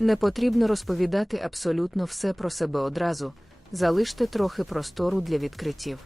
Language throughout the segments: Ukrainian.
Не потрібно розповідати абсолютно все про себе одразу, залиште трохи простору для відкриттів.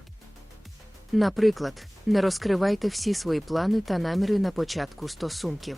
Наприклад, не розкривайте всі свої плани та наміри на початку стосунків.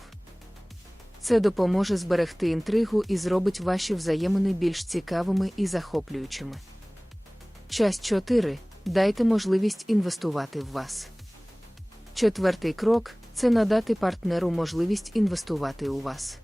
Це допоможе зберегти інтригу і зробить ваші взаємини більш цікавими і захоплюючими. Часть 4. Дайте можливість інвестувати в вас. Четвертий крок це надати партнеру можливість інвестувати у вас.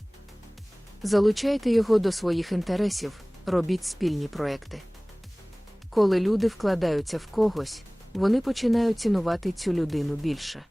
Залучайте його до своїх інтересів, робіть спільні проекти. Коли люди вкладаються в когось, вони починають цінувати цю людину більше.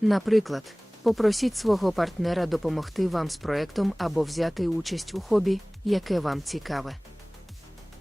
Наприклад, попросіть свого партнера допомогти вам з проектом або взяти участь у хобі, яке вам цікаве.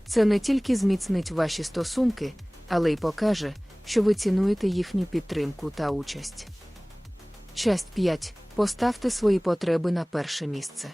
Це не тільки зміцнить ваші стосунки, але й покаже, що ви цінуєте їхню підтримку та участь. Часть 5. Поставте свої потреби на перше місце.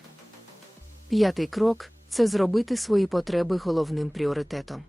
П'ятий крок це зробити свої потреби головним пріоритетом.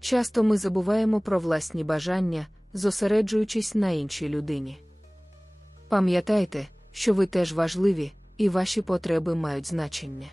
Часто ми забуваємо про власні бажання, зосереджуючись на іншій людині. Пам'ятайте, що ви теж важливі, і ваші потреби мають значення.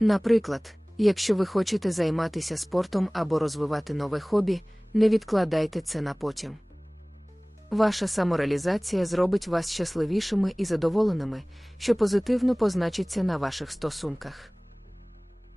Наприклад, якщо ви хочете займатися спортом або розвивати нове хобі, не відкладайте це на потім. Ваша самореалізація зробить вас щасливішими і задоволеними, що позитивно позначиться на ваших стосунках.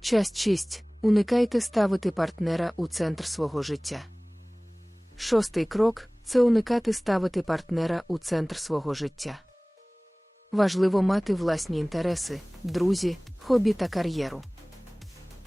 Часть 6. Уникайте ставити партнера у центр свого життя. Шостий крок це уникати ставити партнера у центр свого життя. Важливо мати власні інтереси, друзі, хобі та кар'єру.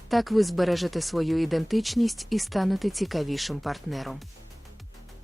Так ви збережете свою ідентичність і станете цікавішим партнером.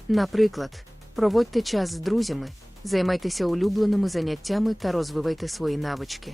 Наприклад, проводьте час з друзями, займайтеся улюбленими заняттями та розвивайте свої навички.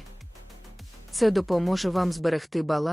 Це допоможе вам зберегти баланс